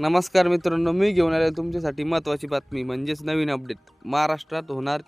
नमस्कार मित्रांनो मी घेऊन आलो तुमच्यासाठी महत्त्वाची बातमी म्हणजेच नवीन अपडेट महाराष्ट्रात होणार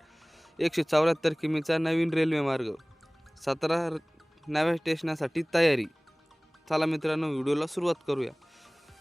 एकशे चौऱ्याहत्तर किमीचा नवीन रेल्वे मार्ग. सतरा नव्या स्टेशनासाठी तयारी. चला मित्रांनो व्हिडिओला सुरुवात करूया.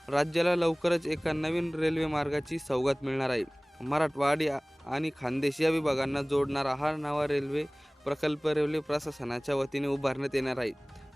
राज्याला लवकरच एका नवीन रेल्वे मार्गाची सौगात मिळणार आहे. मराठवाडी आणि खानदेश या विभागांना जोडणारा हा नवा रेल्वे प्रकल्प रेल्वे प्रशासनाच्या वतीने उभारण्यात येणार आहे.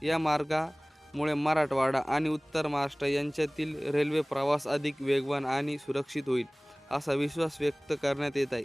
या मार्गा मुळे मराठवाडा आणि उत्तर महाराष्ट्र यांच्यातील रेल्वे प्रवास अधिक वेगवान आणि सुरक्षित होईल असा विश्वास व्यक्त करण्यात येत आहे.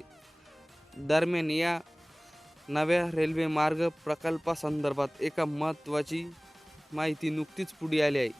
दरम्यान या नव्या रेल्वे मार्ग प्रकल्पासंदर्भात एका महत्त्वाची माहिती नुकतीच पुढे आली आहे.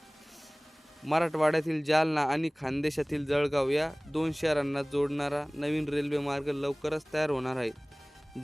मराठवाड्यातील जालना आणि खानदेशातील जळगाव या दोन शहरांना जोडणारा नवीन रेल्वे मार्ग लवकरच तयार होणार आहे.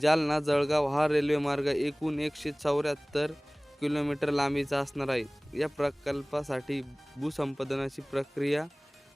जालना जळगाव हा रेल्वे मार्ग एकूण एकशे चौऱ्याहत्तर किलोमीटर लांबीचा असणार आहे. या प्रकल्पासाठी भूसंपादनाची प्रक्रिया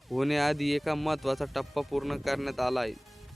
होण्याआधी एका महत्त्वाचा टप्पा पूर्ण करण्यात आला आहे.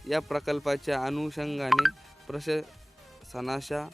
या प्रकल्पाच्या अनुषंगाने प्रशासनाच्या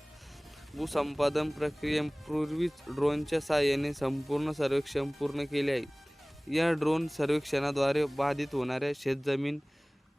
भूसंपादन प्रक्रियेपूर्वीच ड्रोनच्या साहाय्याने संपूर्ण सर्वेक्षण पूर्ण केले आहे. या ड्रोन सर्वेक्षणाद्वारे बाधित होणाऱ्या शेतजमीन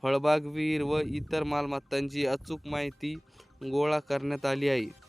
फळबाग विहीर व इतर मालमत्तांची अचूक माहिती गोळा करण्यात आली आहे.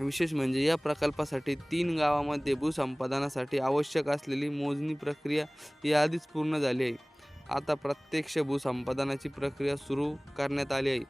विशेष म्हणजे या प्रकल्पासाठी तीन गावामध्ये भूसंपादनासाठी आवश्यक असलेली मोजणी प्रक्रिया ही आधीच पूर्ण झाली आहे. आता प्रत्यक्ष भूसंपादनाची प्रक्रिया सुरू करण्यात आली आहे.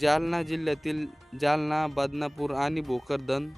जालना जिल्ह्यातील जालना बदनापूर आणि भोकरदन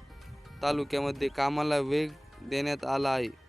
तालुक्यामध्ये कामाला वेग देण्यात आला आहे.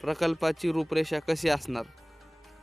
प्रकल्पाची रूपरेषा कशी असणार?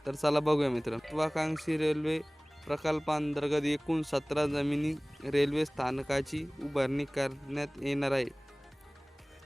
तर चला बघूया मित्र महत्वाकांक्षी रेल्वे प्रकल्पांतर्गत एकूण सतरा जमिनी रेल्वे स्थानकाची उभारणी करण्यात येणार आहे.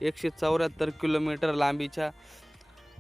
एकशे चौऱ्याहत्तर किलोमीटर लांबीच्या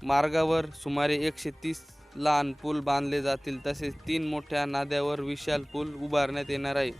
मार्गावर सुमारे एकशे तीस लहान पूल बांधले जातील तसेच तीन मोठ्या नाद्यावर विशाल पूल उभारण्यात येणार आहे.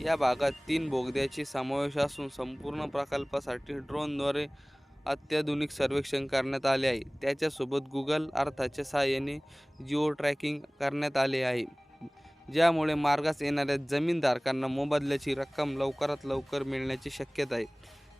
या भागात तीन बोगद्याचे समावेश असून संपूर्ण प्रकल्पासाठी ड्रोनद्वारे अत्याधुनिक सर्वेक्षण करण्यात आले आहे. त्याच्यासोबत गुगल अर्थाच्या सहाय्याने जिओ ट्रॅकिंग करण्यात आले आहे. ज्यामुळे मार्गास येणाऱ्या जमीनधारकांना मोबदल्याची रक्कम लवकरात लवकर मिळण्याची शक्यता आहे.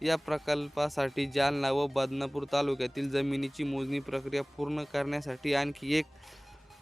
या प्रकल्पासाठी जालना व बदनापूर तालुक्यातील जमिनीची मोजणी प्रक्रिया पूर्ण करण्यासाठी आणखी एक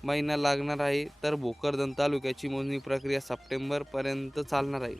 महिना लागणार आहे तर भोकरदन तालुक्याची मोजणी प्रक्रिया सप्टेंबरपर्यंत चालणार आहे.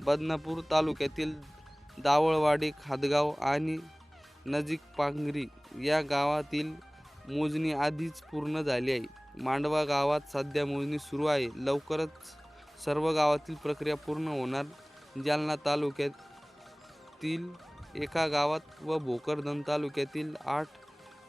बदनापूर तालुक्यातील दावळवाडी खादगाव आणि नजीक पांगरी या गावातील मोजणी आधीच पूर्ण झाली आहे. मांडवा गावात सध्या मोजणी सुरू आहे. लवकरच सर्व गावातील प्रक्रिया पूर्ण होणार. जालना तालुक्यातील एका गावात व भोकरदन तालुक्यातील आठ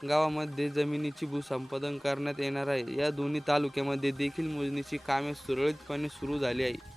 गावामध्ये जमिनीची भूसंपादन करण्यात येणार आहे. या दोन्ही तालुक्यामध्ये देखील मोजणीची कामे सुरळीतपणे सुरू झाली आहे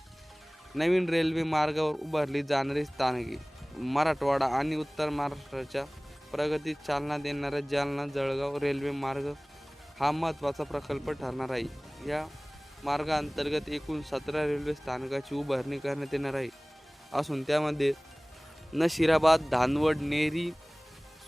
नवीन रेल्वे मार्गावर उभारली जाणारी स्थानके मराठवाडा आणि उत्तर महाराष्ट्राच्या प्रगतीत चालना देणारा जालना जळगाव रेल्वे मार्ग हा महत्त्वाचा प्रकल्प ठरणार आहे. या मार्गाअंतर्गत एकूण सतरा रेल्वे स्थानकाची उभारणी करण्यात येणार आहे. असून त्यामध्ये नशिराबाद धानवड नेरी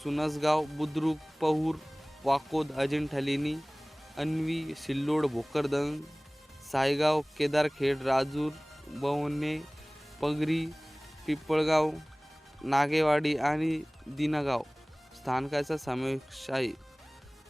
सुनसगाव बुद्रुक पहूर वाकोद अजिंठालिनी अन्वी सिल्लोड भोकरदन सायगाव केदारखेड राजूर बवणे पगरी पिपळगाव नागेवाडी आणि दिनगाव स्थानकाचा समावेश आहे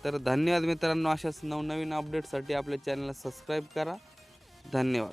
तर धन्यवाद मित्रांनो अशाच नवनवीन अपडेटसाठी आपल्या चॅनलला सबस्क्राईब करा. धन्यवाद.